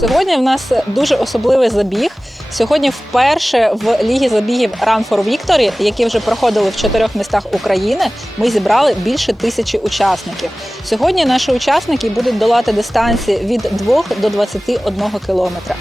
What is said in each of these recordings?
Сьогодні в нас дуже особливий забіг. Сьогодні вперше в лігі забігів Run for Victory, які вже проходили в чотирьох містах України, ми зібрали більше тисячі учасників. Сьогодні наші учасники будуть долати дистанції від 2 до 21 кілометра.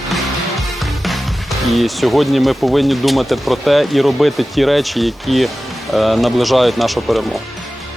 І сьогодні ми повинні думати про те і робити ті речі, які е, наближають нашу перемогу.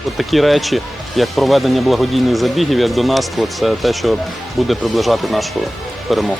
От такі речі, як проведення благодійних забігів, як донатство, це те, що буде приближати нашу перемогу.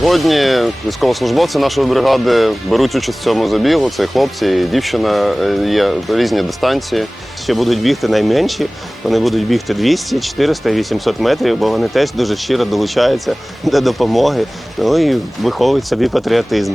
Сьогодні військовослужбовці нашої бригади беруть участь в цьому забігу. Це і хлопці, і дівчина, е, є різні дистанції. Ще будуть бігти найменші, вони будуть бігти 200, 400 і 800 метрів, бо вони теж дуже щиро долучаються до допомоги, ну і виховують собі патріотизм.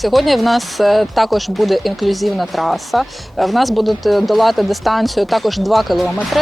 Сьогодні в нас е, також буде інклюзивна траса. Е, В нас будуть е, долати дистанцію також 2 кілометри.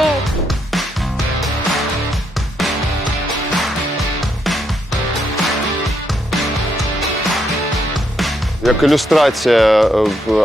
Як ілюстрація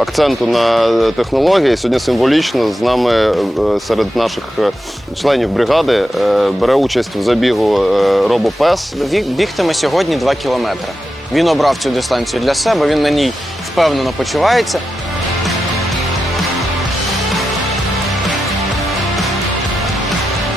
акценту на технології, сьогодні символічно з нами серед наших членів бригади бере участь в забігу робопес. Бігтиме сьогодні 2 кілометри. Він обрав цю дистанцію для себе, він на ній впевнено почувається.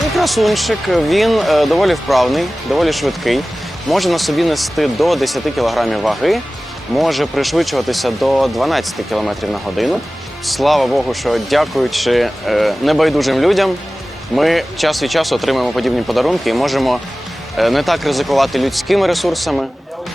І красунчик, він е, доволі вправний, доволі швидкий, може на собі нести до 10 кг ваги, може пришвидшуватися до 12 км на годину. Слава Богу, що дякуючи е, небайдужим людям, ми час від часу отримуємо подібні подарунки і можемо е, не так ризикувати людськими ресурсами,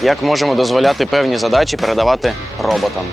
як можемо дозволяти певні задачі передавати роботам.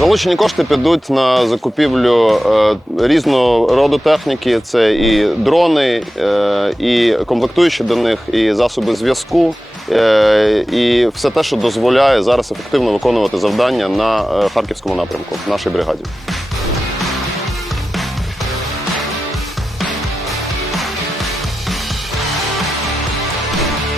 Залучені кошти підуть на закупівлю е, різного роду техніки. Це і дрони, е, і комплектуючі до них, і засоби зв'язку, е, і все те, що дозволяє зараз ефективно виконувати завдання на е, харківському напрямку в нашій бригаді.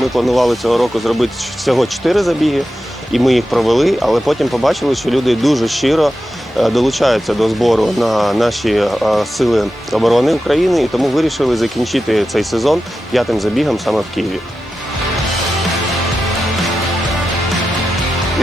Ми планували цього року зробити всього 4 забіги, і ми їх провели, але потім побачили, що люди дуже щиро е, долучаються до збору на наші е, сили оборони України, і тому вирішили закінчити цей сезон п'ятим забігом саме в Києві.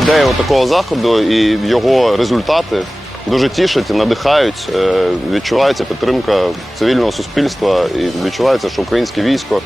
Ідея такого заходу і його результати дуже тішать надихають. Е, Відчувається підтримка цивільного суспільства і відчувається, що українське військо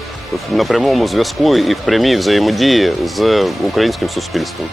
на прямому зв'язку і в прямій взаємодії з українським суспільством.